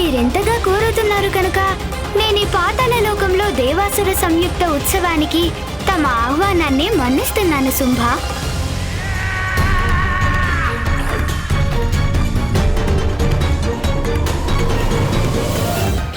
మీరెంతగా కోరుతున్నారు కనుక నేను ఈ పాతాళ లోకంలో దేవాసుర సంయుక్త ఉత్సవానికి తమ ఆహ్వానాన్ని మన్నిస్తున్నాను శుంభ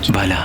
బాలా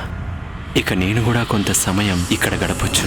ఇక నేను కూడా కొంత సమయం ఇక్కడ గడపొచ్చు.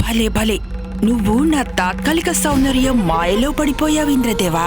భలే భలే. నువ్వు నా తాత్కాలిక సౌందర్యం మాయలో పడిపోయావు ఇంద్రదేవా.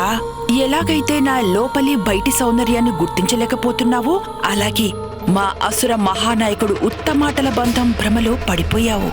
ఎలాగైతే నా లోపలి బయటి సౌందర్యాన్ని గుర్తించలేకపోతున్నావో అలాగే మా అసుర మహానాయకుడు ఉత్తమాటల బంధం భ్రమలో పడిపోయావు.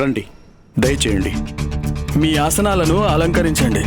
రండి దయచేయండి. మీ ఆసనాలను అలంకరించండి.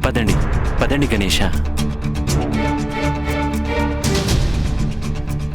పదండి పదండి గణేష.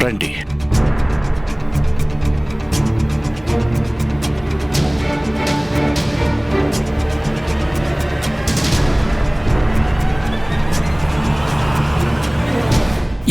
రండి.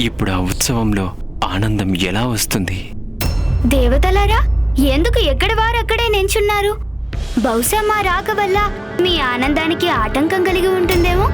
ఇప్పుడు ఆ ఉత్సవంలో ఆనందం ఎలా వస్తుంది? దేవతలారా ఎందుకు ఎక్కడ వారు అక్కడే నించున్నారు? బహుశా మా రాక వల్ల మీ ఆనందానికి ఆటంకం కలిగి ఉంటుందేమో?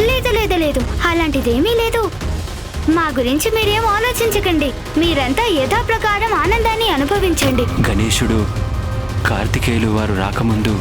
లేదు లేదు లేదు. అలాంటిదేమీ లేదు. మా గురించి మీరేం ఆలోచించకండి. మీరంతా యథాప్రకారం ఆనందాన్ని అనుభవించండి. గణేశుడు కార్తికేయులు వారు రాకముందు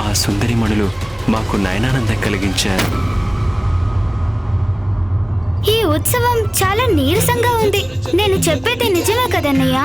ఆ సుందరిమణులు మాకు నయనానందం కలిగించారు. ఈ ఉత్సవం చాలా నీరసంగా ఉంది. నేను చెప్పేది నిజమే కదన్నయ్య?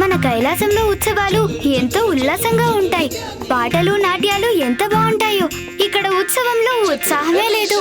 మన కైలాసంలో ఉత్సవాలు ఎంతో ఉల్లాసంగా ఉంటాయి. పాటలు నాట్యాలు ఎంత బాగుంటాయో ఇక్కడ ఉత్సవంలో ఉత్సాహమే లేదు.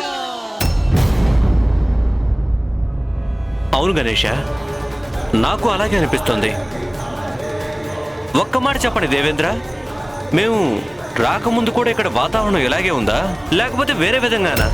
అవును గణేష నాకు అలాగే అనిపిస్తుంది. ఒక్క మాట చెప్పండి దేవేంద్ర. మేము రాకముందు కూడా ఇక్కడ వాతావరణం ఇలాగే ఉందా? లేకపోతే వేరే విధంగానా?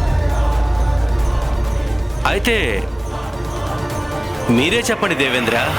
అయితే మీరే చెప్పండి దేవేంద్ర.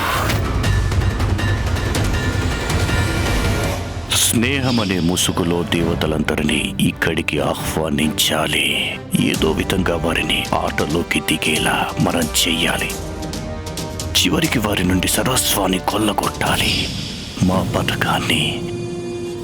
స్నేహమనే ముసుగులో దేవతలందరినీ ఇక్కడికి ఆహ్వానించాలి. ఏదో విధంగా వారిని ఆటలోకి దిగేలా మనం చెయ్యాలి. చివరికి వారి నుండి సర్వస్వాన్ని కొల్లగొట్టాలి. మా పథకాన్ని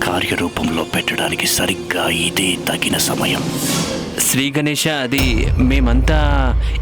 కార్యరూపంలో పెట్టడానికి సరిగ్గా ఇదే తగిన సమయం. శ్రీ గణేష అది మేమంతా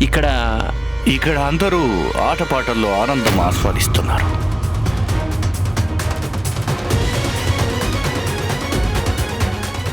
ఇక్కడ ఇక్కడ అందరూ ఆటపాటల్లో ఆనందం ఆస్వాదిస్తున్నారు.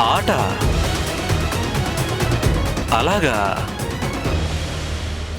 ఆట అలాగా?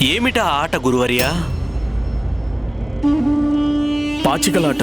ఏమిటా ఆట గురువర్యా? పాచికలాట.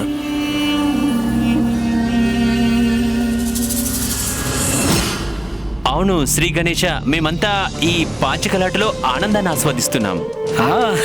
అవును శ్రీ గణేష మేమంతా ఈ పాచికలాటలో ఆనందాన్ని ఆస్వాదిస్తున్నాం. ఆ,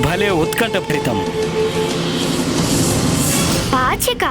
భలే ఉత్కంఠభరితం పాచిక?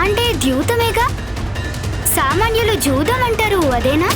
అంటే ద్యూతమేగా? సామాన్యులు జూదం అంటారు అదేనా?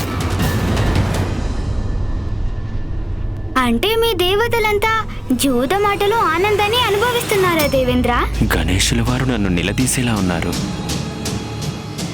అంటే మీ దేవతలంతా జూదమాటలో ఆనందాన్ని అనుభవిస్తున్నారా దేవేంద్ర? గణేషుల వారు నన్ను నిలదీసేలా ఉన్నారు.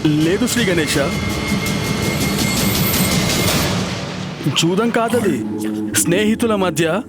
లేదు శ్రీ గణేష. జూదం కాదది. స్నేహితుల మధ్య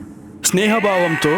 స్నేహభావంతో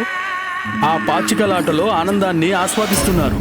ఆ పాచికలాటలో ఆనందాన్ని ఆస్వాదిస్తున్నారు.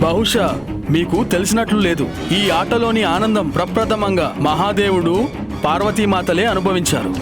బహుశా మీకు తెలిసినట్లు లేదు. ఈ ఆటలోని ఆనందం ప్రప్రథమంగా మహాదేవుడు పార్వతీమాతలే అనుభవించారు.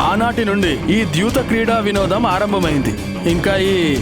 ఆనాటి నుండి ఈ ద్యూత క్రీడా వినోదం ఆరంభమైంది. ఇంకా ఈ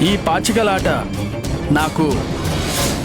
ఈ పాచికలాట నాకు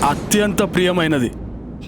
అత్యంత ప్రియమైనది.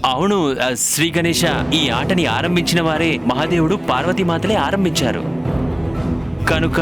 అవును శ్రీ గణేష ఈ ఆటని ఆరంభించిన వారే మహాదేవుడు పార్వతీమాతలే ఆరంభించారు. కనుక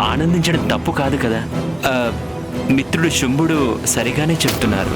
ఆనందించడం తప్పు కాదు కదా? మిత్రుడు శుంభుడు సరిగానే చెప్తున్నారు.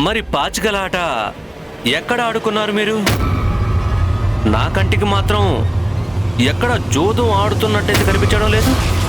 మరి పాచికలాట ఎక్కడ ఆడుకున్నారు మీరు? నా కంటికి మాత్రం ఎక్కడ జోదం ఆడుతున్నట్టయితే కనిపించడం లేదు.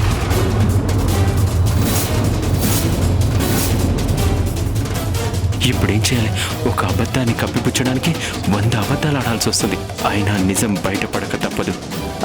ఇప్పుడేం చేయాలి? ఒక అబద్ధాన్ని కప్పిపుచ్చడానికి వంద అబద్ధాలు ఆడాల్సి వస్తుంది. అయినా నిజం బయటపడక తప్పదు.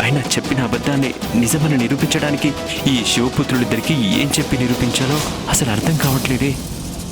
అయినా చెప్పిన అబద్ధాన్ని నిజమని నిరూపించడానికి ఈ శివపుత్రులిద్దరికి ఏం చెప్పి నిరూపించాలో అసలు అర్థం కావట్లేదే.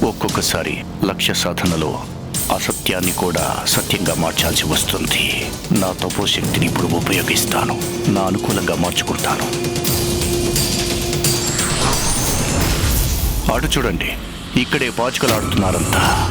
ఒక్కొక్కసారి లక్ష్య సాధనలో అసత్యాన్ని కూడా సత్యంగా మార్చాల్సి వస్తుంది. నా తపోశక్తిని ఇప్పుడు ఉపయోగిస్తాను. నా అనుకూలంగా మార్చుకుంటాను. ఆడు చూడండి. ఇక్కడే పాచుకలాడుతున్నారంతా.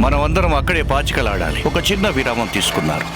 మనమందరం అక్కడే పాచికలాడాలి. ఒక చిన్న విరామం తీసుకున్నారు.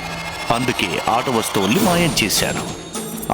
అందుకే ఆట వస్తువుల్ని మాయం చేశాను.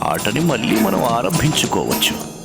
ఆటని మళ్ళీ మనం ఆరంభించుకోవచ్చు.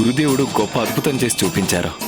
గురుదేవుడు గొప్ప అద్భుతం చేసి చూపించారు.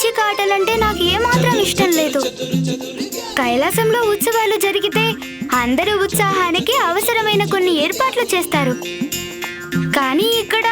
పాచి కాటలంటే నాకు ఏమాత్రం ఇష్టం లేదు. కైలాసంలో ఉత్సవాలు జరిగితే అందరూ ఉత్సాహానికి అవసరమైన కొన్ని ఏర్పాట్లు చేస్తారు. కానీ ఇక్కడ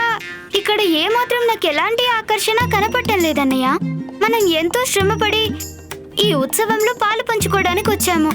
ఇక్కడ ఏమాత్రం నాకు ఎలాంటి ఆకర్షణ కనపడటం లేదన్నయ్య. మనం ఎంతో శ్రమపడి ఈ ఉత్సవంలో పాలు పంచుకోవడానికి వచ్చాము.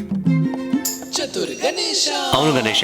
అవును గణేష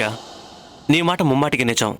నీ మాట ముమ్మాటికి నిజం.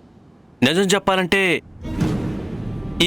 నిజం చెప్పాలంటే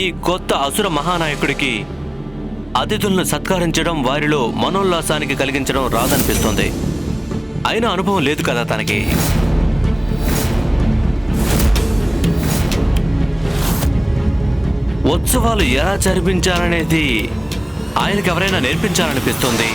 ఈ కొత్త అసుర మహానాయకుడికి అతిథులను సత్కరించడం వారిలో మనోల్లాసానికి కలిగించడం రాదనిపిస్తోంది. అయినా అనుభవం లేదు కదా తనకి. ఉత్సవాలు ఎలా జరిపించాలనేది ఆయనకి ఎవరైనా నేర్పించాలనిపిస్తుంది.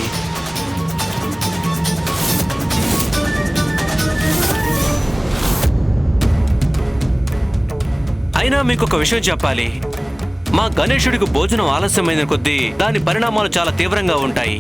అయినా మీకు ఒక విషయం చెప్పాలి. మా గణేశుడికి భోజనం ఆలస్యమైన కొద్దీ దాని పరిణామాలు చాలా తీవ్రంగా ఉంటాయి.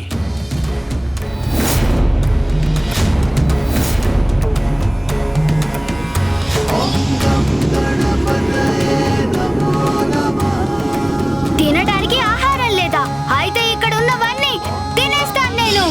తినడానికి ఆహారం లేదా? అయితే ఇక్కడ ఉన్నవన్నీ తినేస్తాను నేను.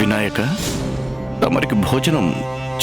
వినాయక తమరికి భోజనం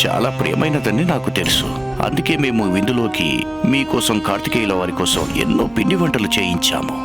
చాలా ప్రియమైనదని నాకు తెలుసు. అందుకే మేము విందులోకి మీకోసం కార్తికేయుల వారి కోసం ఎన్నో పిండి వంటలు చేయించాము.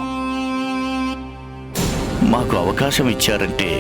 మాకు అవకాశం ఇచ్చారంటే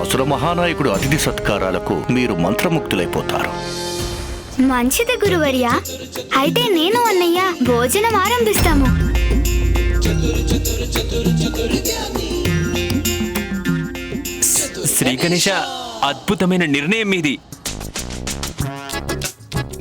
అసుర మహానాయకుడు అతిథి సత్కారాలకు మీరు మంత్రముక్తులైపోతారు మంచిది గురువర్య. అయితే నేను అన్నయ్య భోజనం ఆరంభిస్తాము. శ్రీ గణేష అద్భుతమైన నిర్ణయం మీది.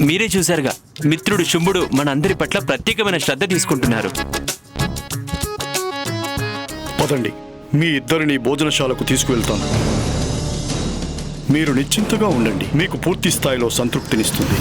మీరే చూశారుగా. మిత్రుడు శుంభుడు మనందరి పట్ల ప్రత్యేకమైన శ్రద్ధ తీసుకుంటున్నారు. పదండి. మీ ఇద్దరిని భోజనశాలకు తీసుకువెళ్తాను. మీరు నిశ్చింతగా ఉండండి. మీకు పూర్తి స్థాయిలో సంతృప్తినిస్తుంది.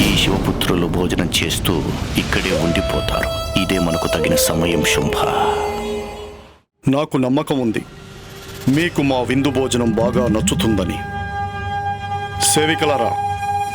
ఈ శివపుత్రులు భోజనం చేస్తూ ఇక్కడే ఉండిపోతారు. ఇదే మనకు తగిన సమయం శుంభ. నాకు నమ్మకం ఉంది. మీకు మా విందు భోజనం బాగా నచ్చుతుందని. సేవికలారా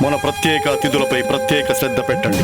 మన ప్రత్యేక అతిథులపై ప్రత్యేక శ్రద్ధ పెట్టండి.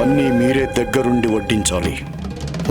అన్నీ మీరే దగ్గరుండి వడ్డించాలి.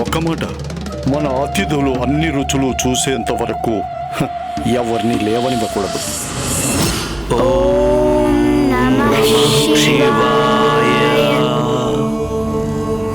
ఒక్క మాట మన అతిథులు అన్ని రుచులు చూసేంత వరకు ఎవరిని లేవనివ్వకూడదు.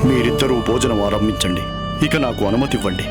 మీరిద్దరూ భోజనం ఆరంభించండి. ఇక నాకు అనుమతి ఇవ్వండి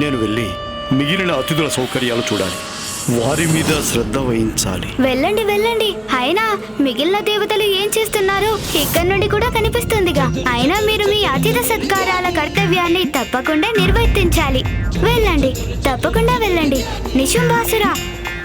నేను వెళ్ళి మిగిలిన అతిథుల సౌకర్యాలు చూడాలి. వారి మీద శ్రద్ధ వహించాలి. వెళ్ళండి వెళ్ళండి. అయినా మిగిలిన దేవతలు ఏం చేస్తున్నారు? ఇక్కడ నుండి కూడా కనిపిస్తుందిగా. అయినా మీరు మీ అతిథి సత్కారాల కర్తవ్యాన్ని తప్పకుండా నిర్వర్తించాలి. వెళ్ళండి. తప్పకుండా వెళ్ళండి. నిశుంబాసురా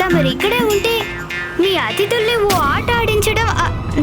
తమరు ఇక్కడే ఉంటే మీ అతిథుల్ని ఓ ఆట ఆడించడం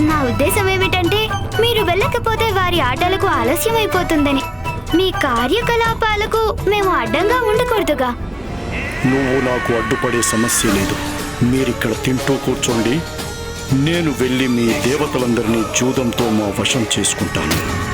నా ఉద్దేశం ఏమిటంటే మీరు వెళ్ళకపోతే వారి ఆటలకు ఆలస్యం అయిపోతుందని. మీ కార్యకలాపాలకు మేము అడ్డంగా ఉండకూడదుగా. నువ్వు నాకు అడ్డుపడే సమస్య లేదు. మీరిక్కడ తింటూ కూర్చోండి. నేను వెళ్ళి మీ దేవతలందరినీ జూదంతో మా వశం చేసుకుంటాను.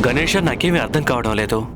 గణేష నాకేమీ అర్థం కావడం లేదు.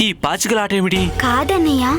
ఈ పాచికలాట ఏమిటి కాదన్నయ్య.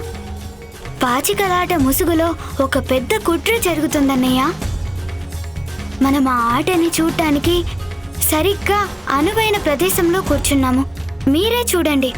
పాచికలాట ముసుగులో ఒక పెద్ద కుట్ర జరుగుతుందన్నయ్య. మనం ఆ ఆటని చూడటానికి సరిగ్గా అనువైన ప్రదేశంలో కూర్చున్నాము. మీరే చూడండి.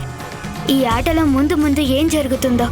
ఈ ఆటలో ముందు ముందు ఏం జరుగుతుందో.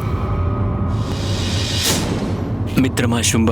మిత్రమా శుంభ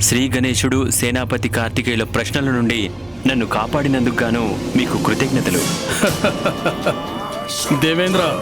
శ్రీ గణేశుడు సేనాపతి కార్తికేయుల ప్రశ్నల నుండి నన్ను కాపాడినందుకు గాను మీకు కృతజ్ఞతలు. దేవేంద్ర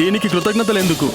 దీనికి కృతజ్ఞతలు ఎందుకు?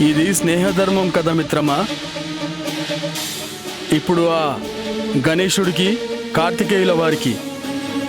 ఇది స్నేహధర్మం కదా మిత్రమా? ఇప్పుడు ఆ గణేశుడికి కార్తికేయుల వారికి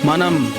మనం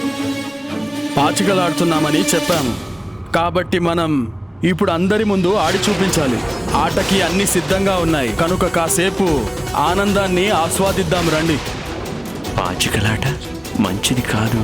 పాచికలాడుతున్నామని చెప్పాము. కాబట్టి మనం ఇప్పుడు అందరి ముందు ఆడి చూపించాలి. ఆటకి అన్ని సిద్ధంగా ఉన్నాయి. కనుక కాసేపు ఆనందాన్ని ఆస్వాదిద్దాం రండి. పాచికలాట? మంచిది కాదు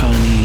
కానీ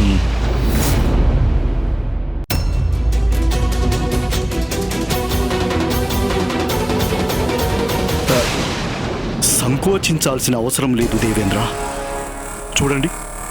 సంకోచించాల్సిన అవసరం లేదు దేవేంద్ర. చూడండి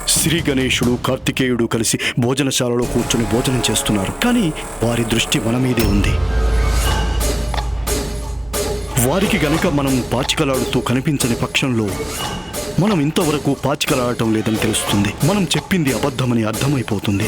శ్రీ గణేశుడు కార్తికేయుడు కలిసి భోజనశాలలో కూర్చొని భోజనం చేస్తున్నారు. కానీ వారి దృష్టి మన మీదే ఉంది. వారికి గనక మనం పాచికలాడుతూ కనిపించని పక్షంలో మనం ఇంతవరకు పాచికలాడటం లేదని తెలుస్తుంది. మనం చెప్పింది అబద్ధమని అర్థమైపోతుంది.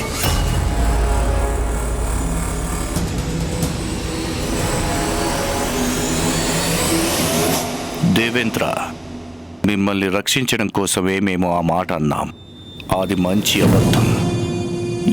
దేవేంద్ర మిమ్మల్ని రక్షించడం కోసమే మేము ఆ మాట అన్నాం. అది మంచి అబద్ధం.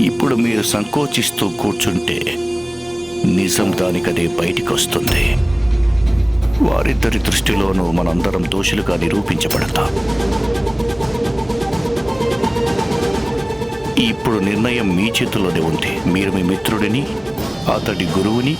ఇప్పుడు మీరు సంకోచిస్తూ కూర్చుంటే నిజం దానికదే బయటికి వస్తుంది వారిద్దరి దృష్టిలోనూ మనందరం దోషులుగా నిరూపించబడతాం. ఇప్పుడు నిర్ణయం మీ చేతుల్లోనే ఉంది. మీరు మీ మిత్రుడిని అతడి గురువుని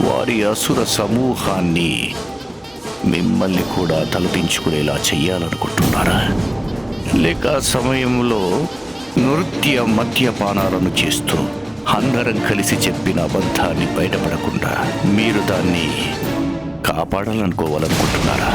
వారి అసుర సమూహాన్ని మిమ్మల్ని కూడా తలపించుకునేలా చెయ్యాలనుకుంటున్నారా? లేక సమయంలో నృత్య మద్యపానాలను చేస్తూ అందరం కలిసి చెప్పిన అబద్ధాన్ని బయటపడకుండా మీరు దాన్ని కాపాడాలనుకోవాలనుకుంటున్నారా?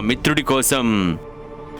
మిత్రుడి కోసం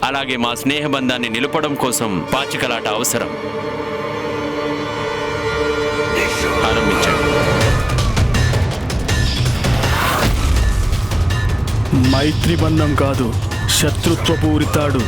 అలాగే మా స్నేహబంధాన్ని నిలపడం కోసం పాచికలాట అవసరం. ఆరంభించండి. మైత్రి బంధం కాదు శత్రుత్వపూరితాడు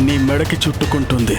నీ మెడకి చుట్టుకుంటుంది.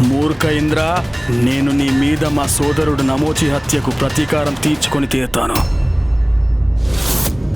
మూర్ఖ ఇంద్ర నేను నీ మీద మా సోదరుడు నమోచి హత్యకు ప్రతీకారం తీర్చుకొని తీరుతాను.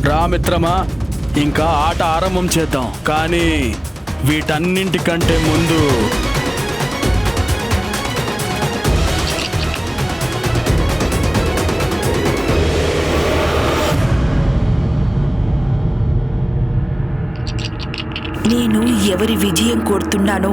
రా మిత్రమా ఇంకా ఆట ఆరంభం చేద్దాం. కానీ వీటన్నింటికంటే ముందు నేను ఎవరి విజయం కోరుతున్నానో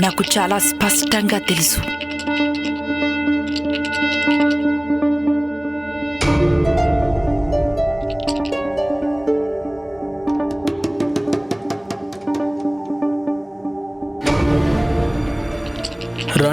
నాకు చాలా స్పష్టంగా తెలుసు.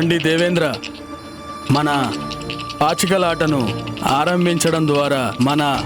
రండి దేవేంద్ర మన పాచికలాటను ఆరంభించడం ద్వారా మన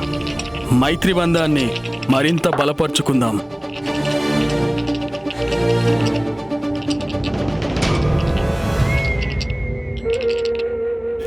మైత్రి బంధాన్ని మరింత బలపరుచుకుందాం.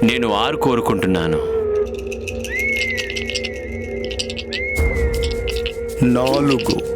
నేను ఆరు కోరుకుంటున్నాను. నాలుగు.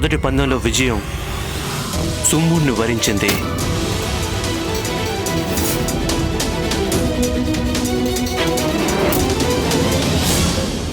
మొదటి పందెంలో విజయం సుమ్ముడిని వరించింది.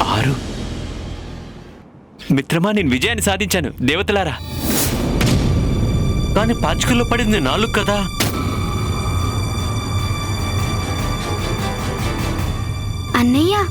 ఆరు. మిత్రమా నేను విజయాన్ని సాధించాను. దేవతలారా. కానీ పాచికల్లో పడింది నాలుగు కదా. అన్నయ్య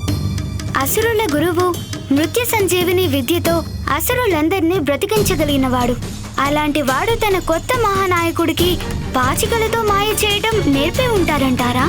అసురుల గురువు నృత్య సంజీవిని విద్యతో అసురులందరినీ బ్రతికించగలిగినవాడు. అలాంటి వాడు తన కొత్త మహానాయకుడికి పాచికలతో మాయ చేయటం నేర్పే ఉంటారంటారా?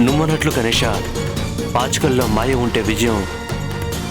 నుమ్మనట్లు గణేష పాచికల్లో మాయ ఉంటే విజయం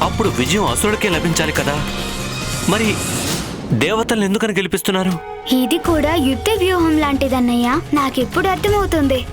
అప్పుడు విజయం అసురుడికే లభించాలి కదా. మరి దేవతల్ని ఎందుకని గెలిపిస్తున్నారు? ఇది కూడా యుద్ధ వ్యూహం లాంటిదన్నయ్య. నాకెప్పుడు అర్థమవుతుంది.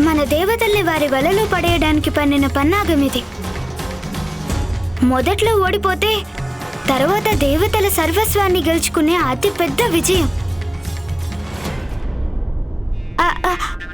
మన దేవతల్ని వారి వలలో పడేయడానికి పన్నిన పన్నాగం ఇది మొదట్లో ఓడిపోతే తర్వాత దేవతల సర్వస్వాన్ని గెలుచుకునే అతి పెద్ద విజయం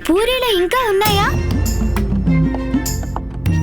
పూరీలో ఇంకా ఉన్నాయా?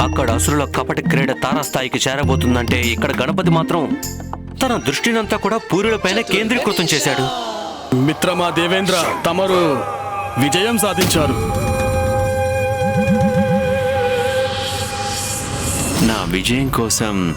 అక్కడ అసురుల కపటి క్రీడ తారాస్థాయికి చేరబోతుందంటే ఇక్కడ గణపతి మాత్రం తన దృష్టినంతా కూడా పూరులపైన కేంద్రీకృతం చేశాడు. మిత్రమా దేవేంద్ర తమరు విజయం సాధించారు. విజయం కోసం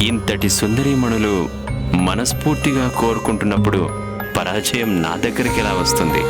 ఇంతటి సుందరీమణులు మనస్ఫూర్తిగా కోరుకుంటున్నప్పుడు పరాజయం నా దగ్గరికి ఎలా వస్తుంది?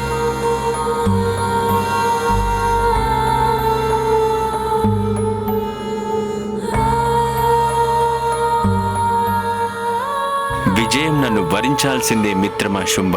విజయం నన్ను వరించాల్సిందే మిత్రమా శుంభ.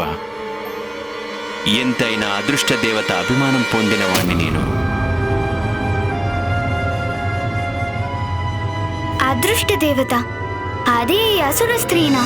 ఎంతైనా అదృష్ట దేవత అభిమానం పొందినవాణ్ణి నేను. అదృష్ట దేవత అదే అసుర స్త్రీనా.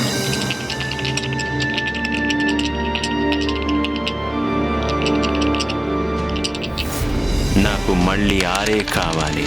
నాకు మళ్ళీ ఆరే కావాలి.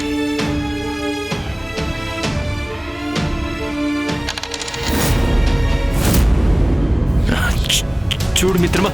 చూడు మిత్రమా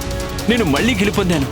నేను మళ్ళీ గెలుపొందాను.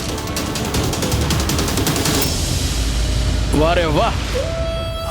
వారే వా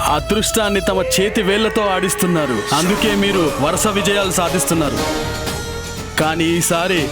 అదృష్టాన్ని తమ చేతి వేళ్ళతో ఆడిస్తున్నారు. అందుకే మీరు వరుస విజయాలు సాధిస్తున్నారు. కానీ ఈసారి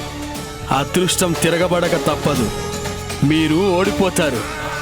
అదృష్టం తిరగబడక తప్పదు. మీరు ఓడిపోతారు.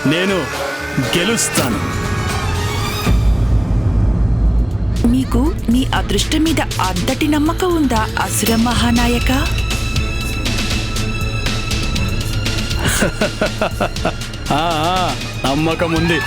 నేను గెలుస్తాను. మీకు మీ అదృష్టం మీద అంతటి నమ్మకం ఉందా అసుర మహానాయక? నమ్మకం ఉంది.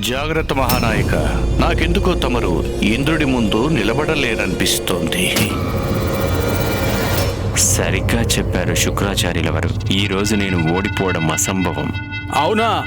జాగ్రత్త మహానాయక నాకెందుకో తమరు ఇంద్రుడి ముందు నిలబడలేరనిపిస్తోంది. సరిగ్గా చెప్పారు శుక్రాచార్యుల వారు. ఈ రోజు నేను ఓడిపోవడం అసంభవం. అవునా?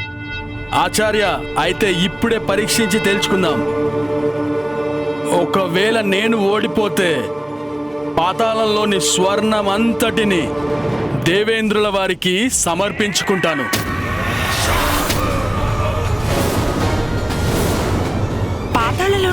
ఆచార్య అయితే ఇప్పుడే పరీక్షించి తెలుసుకుందాం. ఒకవేళ నేను ఓడిపోతే పాతాళంలోని స్వర్ణం అంతటిని దేవేంద్రుల వారికి సమర్పించుకుంటాను.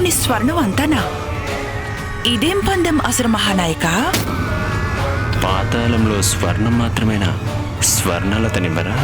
పాతాళలోని స్వర్ణం అంతానా? ఇదేం పందెం అసుర మహానాయక? పాతాళంలో స్వర్ణం మాత్రమేనా? స్వర్ణలతనివ్వరా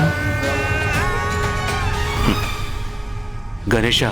గణేష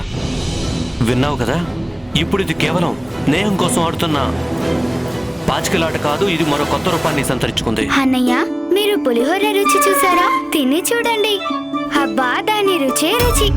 విన్నావు కదా? ఇప్పుడు ఇది కేవలం నేహం కోసం ఆడుతున్న పాచికలాట కాదు ఇది మరో కొత్త రూపాన్ని సంతరించుకుంది. అన్నయ్య మీరు పులిహోర రుచి చూసారా? తిని చూడండి. అబ్బా దాని రుచే రుచి.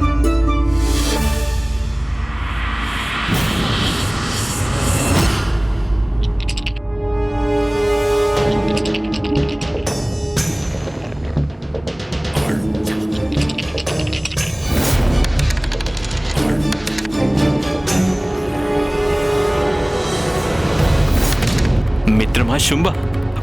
మిత్రమా శుంభ.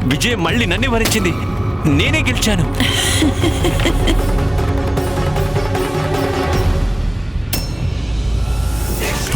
విజయం మళ్ళీ నన్నే వరించింది. నేనే గెలిచాను.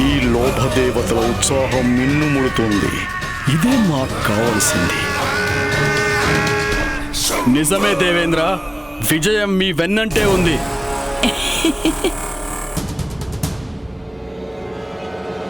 ఈ లోభదేవతల ఉత్సాహం మిన్నుముడుతుంది ఇదే మాకు కావాల్సింది. నిజమే దేవేంద్ర విజయం మీ వెన్నంటే ఉంది.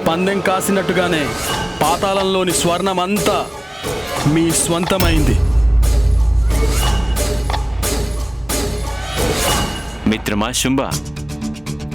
పందెం కాసినట్టుగానే పాతాళంలోని స్వర్ణం అంతా మీ స్వంతమైంది. మిత్రమా శుంభ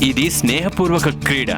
ఇది స్నేహపూర్వక క్రీడ.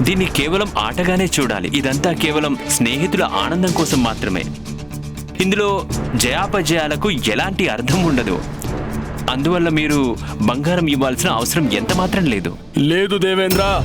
దీన్ని కేవలం ఆటగానే చూడాలి. ఇదంతా కేవలం స్నేహితుల ఆనందం కోసం మాత్రమే. ఇందులో జయాపజయాలకు ఎలాంటి అర్థం ఉండదు. అందువల్ల మీరు బంగారం ఇవ్వాల్సిన అవసరం ఎంత మాత్రం లేదు. లేదు దేవేంద్ర.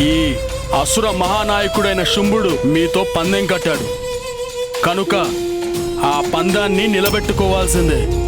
ఈ అసుర మహానాయకుడైన శుంభుడు మీతో పందెం కట్టాడు. కనుక ఆ పందాన్ని నిలబెట్టుకోవాల్సిందే.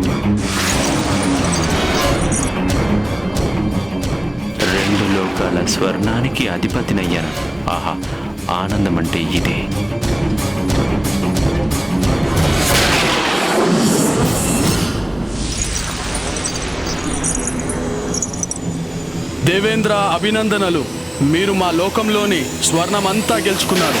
దేవేంద్ర అభినందనలు. మీరు మా లోకంలోని స్వర్ణమంతా గెలుచుకున్నారు.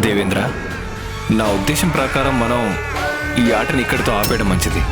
దేవేంద్ర నా ఉద్దేశం ప్రకారం మనం ఈ ఆటని ఇక్కడితో ఆపేయడం మంచిది.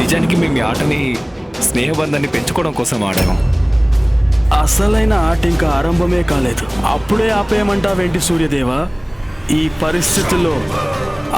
నిజానికి మేము ఈ ఆటని స్నేహబంధాన్ని పెంచుకోవడం కోసం ఆడాము. అసలైన ఆట ఇంకా ఆరంభమే కాలేదు. అప్పుడే ఆపేయమంటావేంటి సూర్యదేవా? ఈ పరిస్థితుల్లో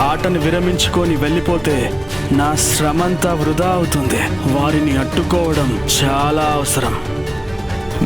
ఆటను విరమించుకొని వెళ్ళిపోతే నా శ్రమంతా వృధా అవుతుంది. వారిని అడ్డుకోవడం చాలా అవసరం.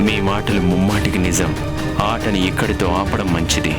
మీ మాటలు ముమ్మాటికి నిజం. ఆటని ఇక్కడితో ఆపడం మంచిది.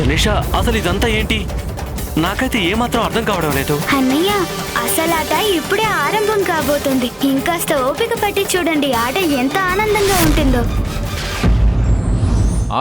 గణేష అసలు ఇదంతా ఏంటి? నాకైతే ఏమాత్రం అర్థం కావడం లేదు. అన్నయ్య అసలాట ఇప్పుడే ఆరంభం కాబోతుంది. ఇంకాస్త ఓపిక పట్టి చూడండి ఆట ఎంత ఆనందంగా ఉంటుందో.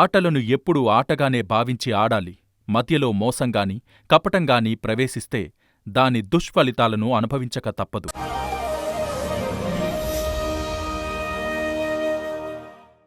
ఆటలను ఎప్పుడూ ఆటగానే భావించి ఆడాలి. మధ్యలో మోసంగాని కపటంగాని ప్రవేశిస్తే దాని దుష్ఫలితాలను అనుభవించక తప్పదు.